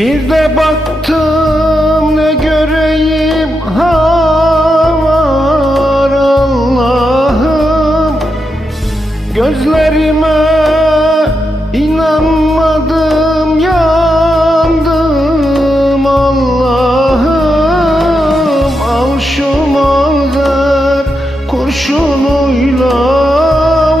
Bir de baktım ne göreyim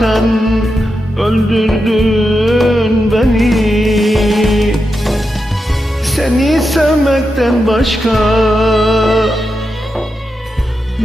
zaten öldürdün beni. Seni sevmekten başka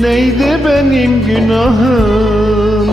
neydi benim günahım?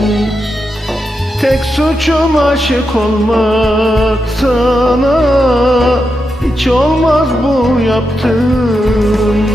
Tek suçum aşık olmak sana Hiç olmaz bu yaptığım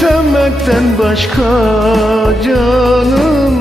sevmekten başka canım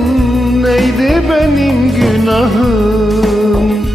Neydi benim günahım?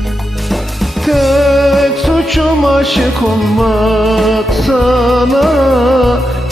Tek suçum aşık olmak sana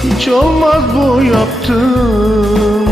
Hiç olmaz bu yaptığım.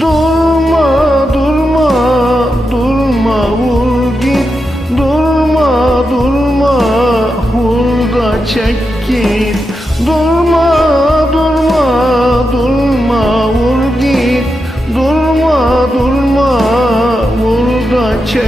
Durma, durma, durma, vur git. Durma, durma, vur da çek git. Durma, vur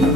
da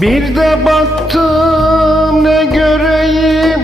Bir de baktım ne göreyim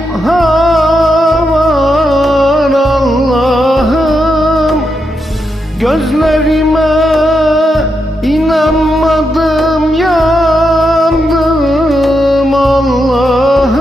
var Allah'ım. Gözlerime inanmadım yandım Allah'ım.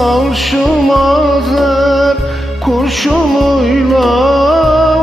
Al şu mazer kurşunuyla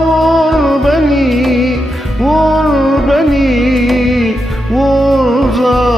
vur beni Vur beni Vur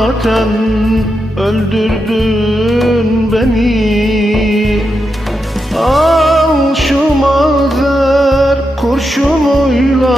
zaten öldürdün beni. Al şu mazer kurşunuyla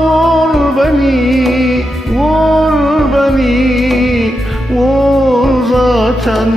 Vur beni, vur beni. Vur zaten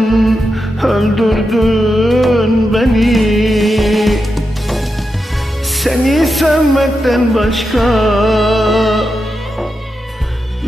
öldürdün beni. Seni sevmekten başka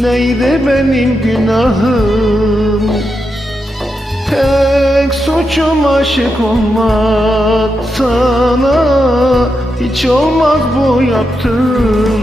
Neydi benim günahım? Tek suçum aşık olmak. Sana Hiç olmaz bu yaptığım.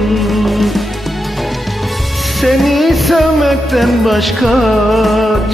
Seni sevmekten başka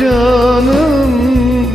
canım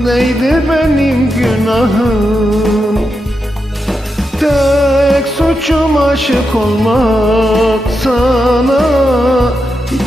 Neydi benim günahım? Tek suçum aşık olmak. Sana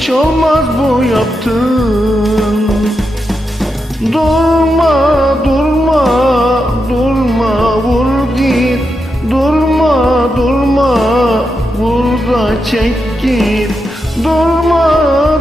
Hiç olmaz bu yaptığım Durma, durma, durma, vur git. Durma, durma, vur da çek git. Durma,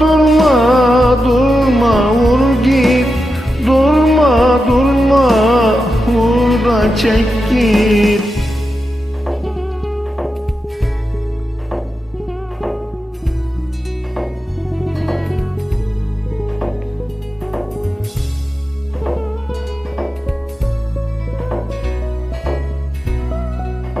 durma, durma, vur git. Durma, durma, vur da çek